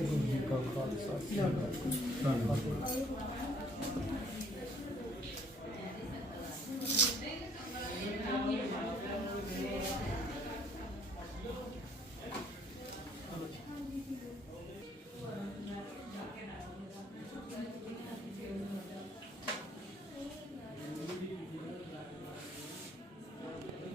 ਵਾਹਿਗੁਰੂ ਜੀ ਕਾ ਖਾਲਸਾ ਸ੍ਰੀ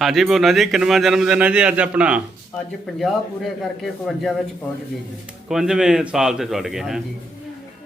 ਹਾਂਜੀ ਬੋਨਾ ਜੀ ਕਿੰਨਵਾਂ ਜਨਮ ਦਿਨ ਹੈ ਜੀ ਅੱਜ ਆਪਣਾ? ਅੱਜ 50 ਪੂਰੇ ਕਰਕੇ 51 ਵਿੱਚ ਪਹੁੰਚ ਗਏ ਜੀ। 51ਵੇਂ ਸਾਲ ਤੇ ਚੜ ਗਏ ਹੈ? ਹਾਂਜੀ।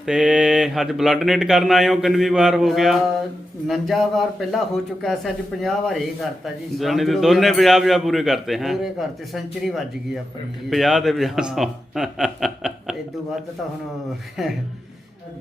ਤੇ ਅੱਜ ਬਲੱਡ ਡੋਨੇਟ ਕਰਨ ਆਏ ਹੋ ਕਿੰਨਵੀਂ ਵਾਰ ਹੋ ਗਿਆ? ਅਹ 49 ਵਾਰ ਪਹਿਲਾਂ ਹੋ ਚੁੱਕਾ ਸੀ ਅੱਜ 50 ਵਾਰ ਇਹ ਕਰਤਾ ਜੀ। ਜਾਨੀ ਤੇ ਲਓ ਦੋਨੇ ਵੀ 50 50 ਪੂਰੇ ਕਰਤੇ ਹੈ? ਪੂਰੇ ਕਰਤੇ ਸੈਂਚਰੀ ਵੱਜ ਗਈ ਆਪਣੀ। ਜੀ। 50 ਤੇ 50 ਸੌ। ਇਦੋਂ ਵੱਧ ਤਾਂ ਹੁਣ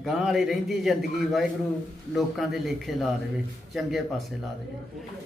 ਗਾਂ ਵਾਲੀ ਰਹਿੰਦੀ ਜ਼ਿੰਦਗੀ ਵਾਹਿਗੁਰੂ ਲੋਕਾਂ ਦੇ ਲੇਖੇ ਲਾ ਦੇਵੇ ਚੰਗੇ ਪਾਸੇ ਲਾ ਦੇਵੇ।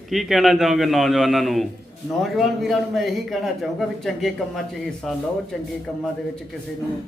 ਕੀ ਕਹਿਣਾ ਚਾਹੋਗੇ ਨੌਜਵਾਨਾਂ ਨੂੰ? ਨੌਜਵਾਨ ਵੀਰਾਂ ਨੂੰ ਮੈਂ ਇਹੀ ਕਹਿਣਾ ਚਾਹੂੰਗਾ ਵੀ ਚੰਗੇ ਕੰਮਾਂ 'ਚ ਹਿੱਸਾ ਲਓ ਚੰਗੇ ਕੰਮਾਂ ਦੇ ਵਿੱਚ ਕਿਸੇ ਨੂੰ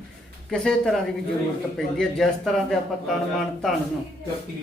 ਕਿਸੇ ਤਰ੍ਹਾਂ ਦੀ ਵੀ ਜ਼ਰੂਰਤ ਪੈਂਦੀ ਹੈ ਜਿਸ ਤਰ੍ਹਾਂ ਦੇ ਆਪਾਂ ਤਨ ਮਨ ਧਨ ਨੂੰ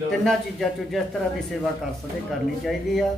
ਤਿੰਨਾਂ ਚੀਜ਼ਾਂ 'ਚੋਂ ਜਿਸ ਤਰ੍ਹਾਂ ਦੀ ਸੇਵਾ ਕਰ ਸਕਦੇ ਕਰਨੀ ਚਾਹੀਦੀ ਆ।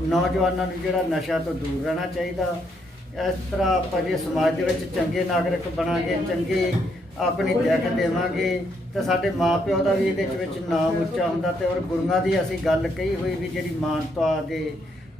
ਨੌਜਵਾਨਾਂ ਨੂੰ ਜਿਹੜਾ ਨਸ਼ਾ ਤੋਂ ਦੂਰ ਰਹਿਣਾ ਚਾਹੀਦਾ ਇਸ ਤਰ੍ਹਾਂ ਆਪਾਂ ਜੇ ਸਮਾਜ ਦੇ ਵਿੱਚ ਚੰਗੇ ਨਾਗਰਿਕ ਬਣਾਂਗੇ, ਚੰਗੇ ਆਪਣੀ ਦਿੱਖ ਦੇਵਾਂਗੇ, ਤੇ ਸਾਡੇ ਮਾਪਿਓ ਦਾ ਵੀ ਇਹਦੇ ਵਿੱਚ ਨਾਮ ਉੱਚਾ ਹੁੰਦਾ ਤੇ ਔਰ ਗੁਰੂਆਂ ਦੀ ਅਸੀਂ ਗੱਲ ਕਹੀ ਹੋਈ ਵੀ ਜਿਹੜੀ ਮਾਨਤਾ ਦੇ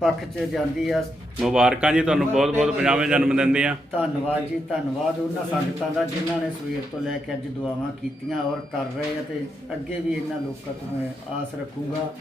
ਪੱਖ 'ਚ ਜਾਂਦੀ ਆ। ਮੁਬਾਰਕਾਂ ਜੀ ਤੁਹਾਨੂੰ ਬਹੁਤ ਬਹੁਤ 50ਵੇਂ ਜਨਮ ਦਿਨ ਦੀਆਂ ਧੰਨਵਾਦ ਜੀ ਧੰਨਵਾਦ ਉਹਨਾਂ ਸੰਗਤਾਂ ਦਾ ਜਿਨ੍ਹਾਂ ਨੇ ਸਵੇਰ ਤੋਂ ਲੈ ਕੇ ਅੱਜ ਦੁਆਵਾਂ ਕੀਤੀਆਂ ਔਰ ਕਰ ਰਹੇ ਆ ਤੇ ਅੱਗੇ ਵੀ ਇਹਨਾਂ ਲੋਕਾਂ ਤੋਂ ਮੈਂ ਆਸ ਰੱਖੂੰਗਾ।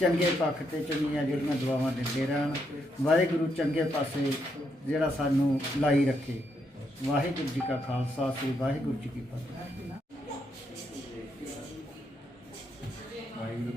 ਚੰਗੇ ਪੱਖ ਤੇ ਚੰਗੀਆਂ ਜਿਹੜੀਆਂ ਦੁਆਵਾਂ ਦਿੰਦੇ ਰਹਿਣ। ਵਾਹਿਗੁਰੂ ਚੰਗੇ ਪਾਸੇ ਜਿਹੜਾ ਸਾਨੂੰ ਲਾਈ ਰੱਖੇ। ਵਾਹਿਗੁਰੂ ਜੀ ਕਾ ਖਾਲਸਾ ਸ੍ਰੀ ਵਾਹਿਗੁਰੂ ਜੀ ਕੀ ਫਤਿਹ।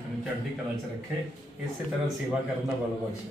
ਵਾਹਿਗੁਰੂ ਚੜ੍ਹਦੀ ਕਲਾ 'ਚ ਰੱਖੇ, ਇਸੇ ਤਰ੍ਹਾਂ ਸੇਵਾ ਕਰਨ ਦਾ ਬਲ ਬਖਸ਼ੇ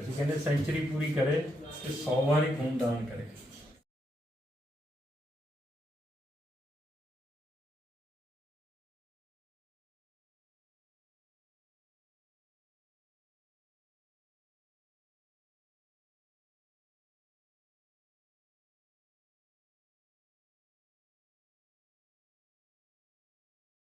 ਅਸੀਂ ਕਹਿੰਦੇ ਸੈਂਚਰੀ ਪੂਰੀ ਕਰੇ ਤੇ 100 ਵਾਰੀ ਖੂਨ ਦਾਨ ਕਰੇ।